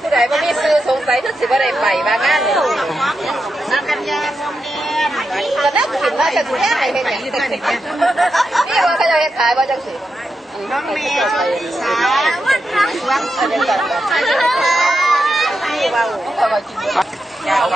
ผู้ใดบ่มีซื้อสงสัยคือสิบ่ได้ไปบางงานนี่นักกันยางมแน่ก็น่าขึ้นมาจะแค่ไหนเป็นหยังนี่ว่าเขาจะขายบ่จังสิน้องเมย์ชนสาวันพักวันสุด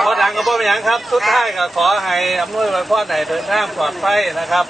ขอดังกับพ่อเป็นอย่างครับ สุดท้ายก็ขอให้อำนวยไว้พรให้เดินทางปลอดภัยนะครับ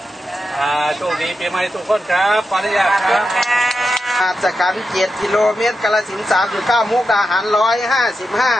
โชคดีปีใหม่ทุกคนครับขออนุญาตครับ หาจจะกันเจ็ดกิโลเมตรกาลสินสามเก้ามุกดาหารร้อยห้าสิบห้า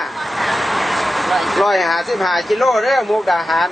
ร้อยห้าสิบห้ากิโลเด้อมุกดาหาร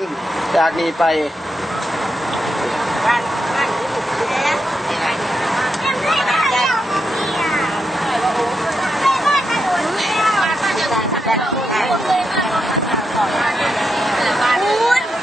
จากนี้ไป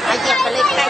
ไอเจ็บไปเลยใกล้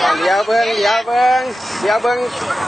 จะ เดี๋ ยวเบิ้งเดี๋ยวเบิ้งเดี๋ยวเบิ้ง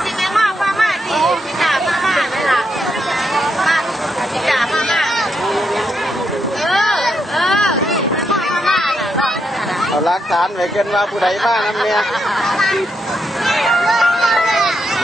สิแม่มาป้ามาสิสิจ่าป้ามาไหมล่ะป้าสิจ่าป้ามาเออเออป้ามาน่ะเอาหลักฐานไว้เกินว่าผู้ใดบ้านน้ำเนี่ย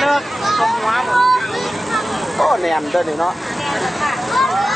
เลิกตรงหัวหมดโอ้แนมตัวนี้เนาะ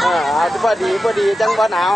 อออาจะพอดีพอดีจังว่าหนาว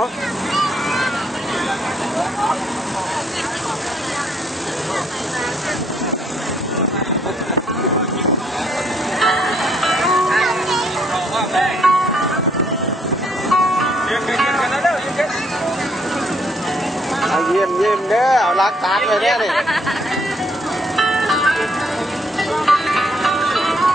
ยี่ยมเยี่ยมเด้อเอาหลักฐานไว้เนี่ยนี่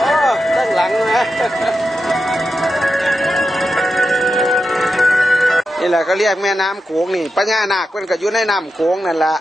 โอ้ด้นหลังนะนี่แหละก็เรียกแม่น้ำโขงนี่ปัญญานาคเพิ่นก็อยู่ในน้ำโขงนั่นแหละ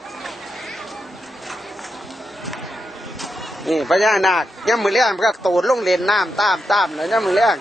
นี่ปัญานาคย่ำมือเลี้ยงมันก็โตดลงเลนน้ำตามตามเลยย่ำมือเลี้ยง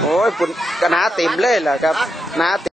โอ้ยปุ่นกระนาเต็มเลยแหละครับนาเต็ม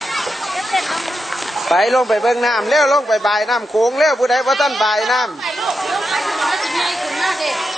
ไปลงไปเบิ่งน้ำเร็วลงไปบายน้ำโขงเร็วผู้ใดว่าท่านบายน้ำ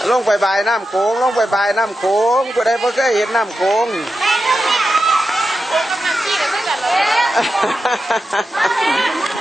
ลงไปบายน้ำโขงลงไปบายน้ำโขงผู้ใดบ่เคยเห็นน้ำโขง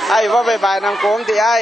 ไอ้ว่าไปบายน้ำโขงที่ไอ้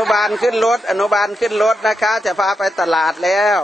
นุบาลขึ้นรถ อนุบาลขึ้นรถนะคะ จะพาไปตลาดแล้ว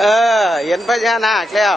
เออ เห็นพญานาคแล้ว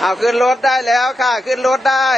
เอาขึ้นรถได้แล้วค่ะ ขึ้นรถได้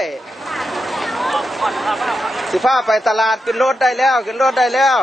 สิพาไปตลาดขึ้นรถได้แล้ว ขึ้นรถได้แล้ว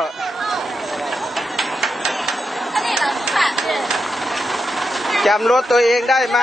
จำรถตัวเองได้ไหม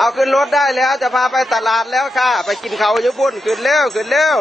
เอาขึ้นรถได้แล้ว จะพาไปตลาดแล้วค่ะ ไปกินเขาอยู่บุ่นขึ้นเร็วขึ้นเร็ว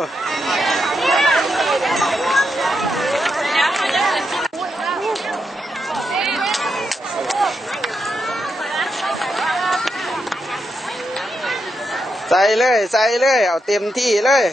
ใส่เลย ใส่เลย เอาเต็มที่เลย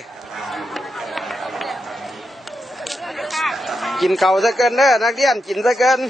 กินเขาวซะเกินเด้อนักเรียนกินซะเกิน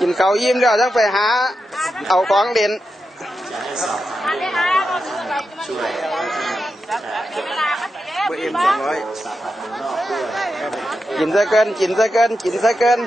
กินเขาวยิ้มแล้วต้องไปหา เอาของเด่นเบอร์เอ็มสองร้อยกินซะเกิน กินซะเกิน กินซะเกิน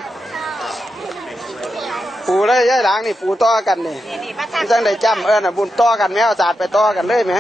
ปูเลยย่ายหลังนี่ปูต่อกันนี่มันจังได้จำเออน่ะบุญต่อกันไหมเอาศาสตร์ไปต่อกันเลยไหม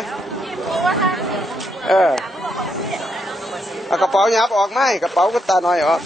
เออเอากระเป๋ายับออกไหมกระเป๋าก็ตาน้อยออก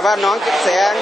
อ่าบ้านหน้องจิกแสง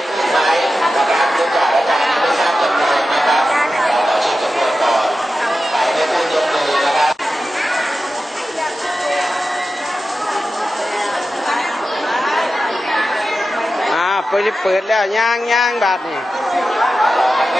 อ่าเปิดเปิดแล้วย่างย่างบาทนี่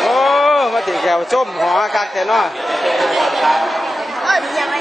โอ้มาถึงแถวส้มหอคักแต่เนาะเอ้ยยังไง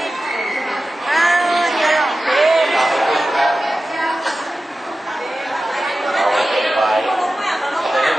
เออเดี๋ยวหรอกนอนลงมานอนลงมาลงมาตาอยู่ลงมาหนูเลยได้ดีละว้าใช่ใช่มองน้ำแจ่ม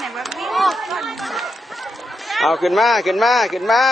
เนี่ยแบบนี้เอาขึ้นมา ขึ้นมา ขึ้นมา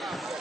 Ah.